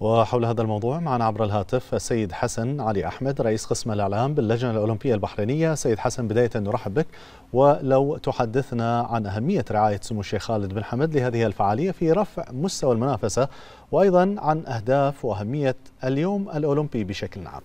وحول هذا الموضوع معنا عبر الهاتف السيد حسن علي أحمد رئيس قسم الإعلام باللجنة الأولمبية البحرينية. سيد حسن بداية نرحب بك. ولو تحدثنا عن أهمية رعاية سمو الشيخ خالد بن حمد لهذه الفعالية في رفع مستوى المنافسة وأيضا عن أهداف وأهمية اليوم الأولمبي بشكل عام.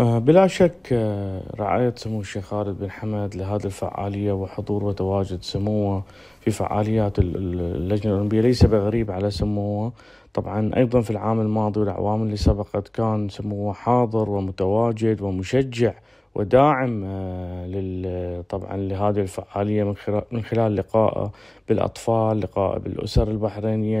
بلا شك آه، رعاية سمو الشيخ خالد بن حمد لهذه الفعالية وحضور وتواجد سموه في فعاليات اللجنة الأولمبية ليس بغريب على سموه. طبعا أيضا في العام الماضي والأعوام اللي سبقت كان سموه حاضر ومتواجد ومشجع وداعم آه، طبعا لهذه الفعالية من خلال لقائه بالأطفال، لقائه بالأسر البحرينية،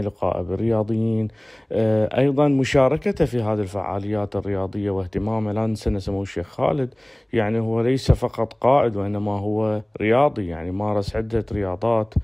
لقائه بالرياضيين، آه، أيضا مشاركته في هذه الفعاليات الرياضية واهتمامه لا ننسى سمو الشيخ خالد يعني هو ليس فقط قائد وإنما هو رياضي يعني مارس عدة رياضات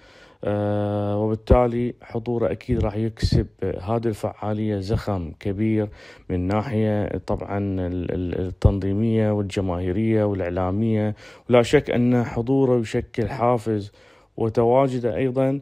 وبالتالي حضوره أكيد راح يكسب هذه الفعالية زخم كبير من ناحية طبعا التنظيمية والجماهيرية والإعلامية. ولا شك أن حضوره يشكل حافز وتواجده أيضا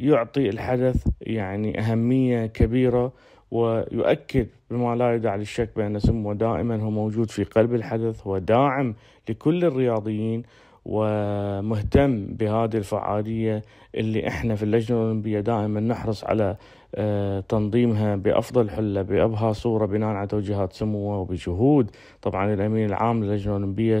يعطي الحدث يعني أهمية كبيرة ويؤكد بما لا يدع للشك بأن سمو دائما هو موجود في قلب الحدث وداعم لكل الرياضيين. ومهتم بهذه الفعالية اللي إحنا في اللجنة الأولمبية دائما نحرص على آه، تنظيمها بأفضل حلة بأبهى صورة بناء على توجيهات سموة وبجهود. طبعا الأمين العام للجنة الأولمبية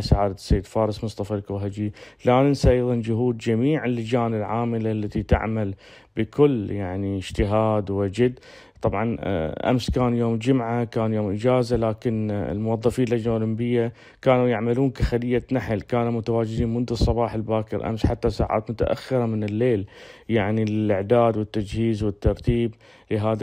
سعادة السيد فارس مصطفى الكوهجي. لا ننسى أيضا جهود جميع اللجان العاملة التي تعمل بكل يعني اجتهاد وجد. طبعا آه، أمس كان يوم جمعة كان يوم إجازة لكن آه، الموظفين اللجنه الاولمبيه كانوا يعملون كخلية نحل كانوا متواجدين منذ الصباح الباكر أمس حتى ساعات متأخرة من الليل يعني للاعداد والتجهيز والترتيب لهذه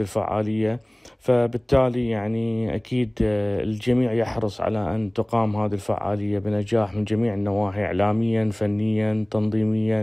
الفعالية. فبالتالي يعني أكيد آه، الجميع يحرص على أن تقام هذه الفعالية بنجاح من جميع النواحي اعلاميا فنيا تنظيميا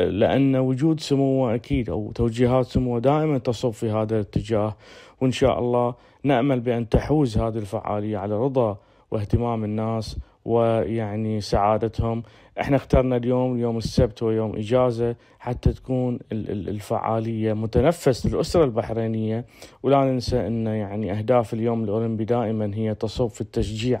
لأن وجود سموه أكيد أو توجيهات سموه دائما تصب في هذا هذا الاتجاه وإن شاء الله نأمل بأن تحوز هذه الفعالية على رضا واهتمام الناس ويعني سعادتهم. إحنا اخترنا اليوم يوم السبت ويوم إجازة حتى تكون الفعالية متنفس للاسره البحرينية. ولا ننسى إن يعني أهداف اليوم الأولمبي دائما هي تصب في التشجيع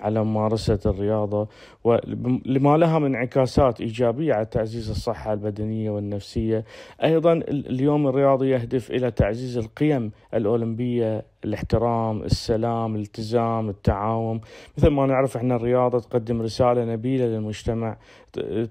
على ممارسة الرياضة ولما لها من انعكاسات إيجابية على تعزيز الصحة البدنية والنفسية. أيضا اليوم الرياضي يهدف إلى تعزيز القيم الأولمبية الاحترام السلام الالتزام التعاون. مثل ما نعرف إحنا الرياضة تقدم رسالة نبيلة للمجتمع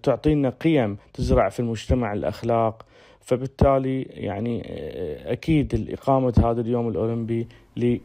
تعطينا قيم تزرع في المجتمع الأخلاق. فبالتالي يعني أكيد اقامه هذا اليوم الأولمبي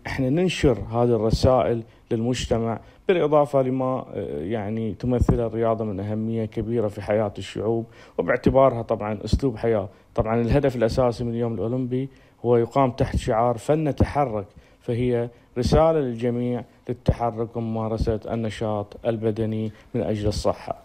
إحنا ننشر هذه الرسائل للمجتمع بالإضافة لما يعني تمثل الرياضة من أهمية كبيرة في حياة الشعوب وباعتبارها طبعا أسلوب حياة، طبعا الهدف الأساسي من اليوم الأولمبي هو يقام تحت شعار فن نتحرك فهي رسالة للجميع للتحرك وممارسه النشاط البدني من أجل الصحة.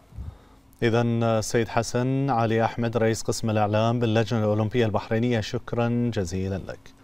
إذا السيد حسن علي أحمد رئيس قسم الإعلام باللجنة الأولمبية البحرينية شكرا جزيلا لك